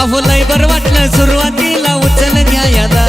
अहो लय बर वाटलं सुरुवातीला उचल घ्यायला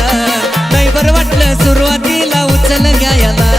लय बर वाटलं सुरुवातीला उचल घ्यायला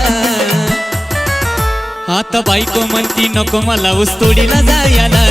आता बायको म्हणती नको मला उस्तोडीला जायला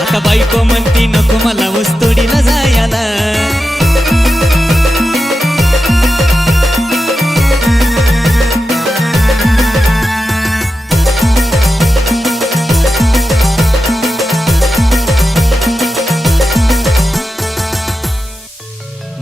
आता बायको म्हणती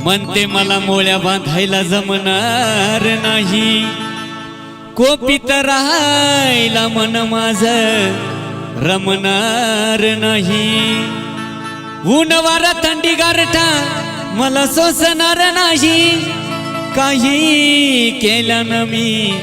म्हणते मला मोळ्या बांधायला जमणार नाही. कोपित राहायला मन माझ रमणार नाही. ऊन वारा थंडी गारठा मला सोसणार नाही. काही केल्यानं मी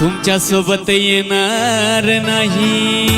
तुमच्यासोबत येणार नाही.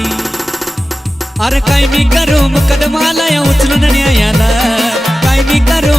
अरे काय मी करू? मुकदमाला या उचलून न्यायाला. काय मी करू?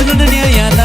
उचलून न्यायाला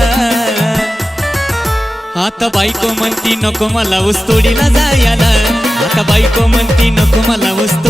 आता बायको म्हणती नको मला उस्तोडीला जायला. आता बायको म्हणती नको मला उस्तोडीला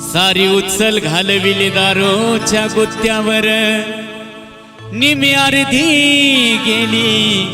सारी उचल घालविली दारोच्या गुत्त्यावर निमी अर्धी गेली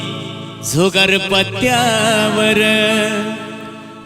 झोगार पत्त्यावर.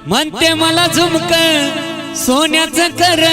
म्हणते मला झुमक सोन्याचं कर.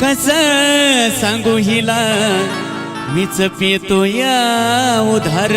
कस सांगू हिला? मीच पितो या उधार.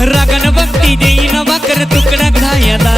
रागन भक्ती देईन वाकर तुकडा खायला.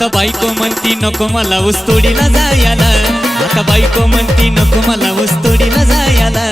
आता बायको म्हणती नको मला उस्तोडीला जायला. आता बायको म्हणती नको मला उस्तोडीला जायला.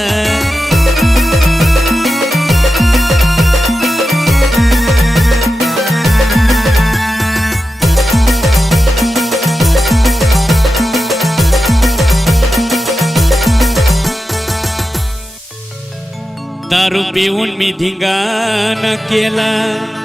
दारू पिऊन मी धिंगाण केला.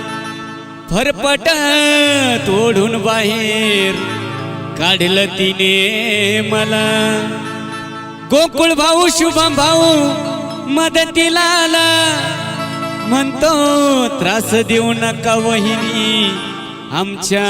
फरपट तोडून बाहेर काढलं तिने मला. गोकुळ भाऊ शुभम भाऊ मदतीला आला म्हणतो त्रास देऊ नका वहिनी आमच्या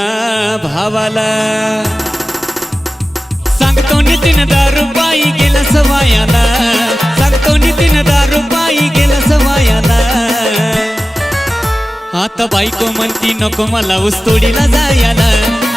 भावाला. सांगतो नितीन दारू बाई गेला सवायाला. म्हणती नको मला उस्तोडीला जायला.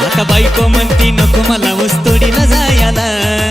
आता बायको म्हणती नको मला उस्तोडीला जायला.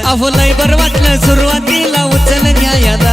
अहो लय बर वाटलं सुरुवातीला उचल घ्यायला.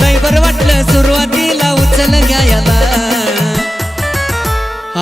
लय बर वाटलं सुरुवातीला उचल घ्यायला.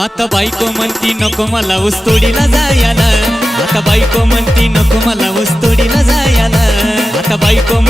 आता बायको म्हणती नको मला उस्तोडीला जायला. आता बायको म्हणती नको मला उस्तोडीला जायला. आता बायको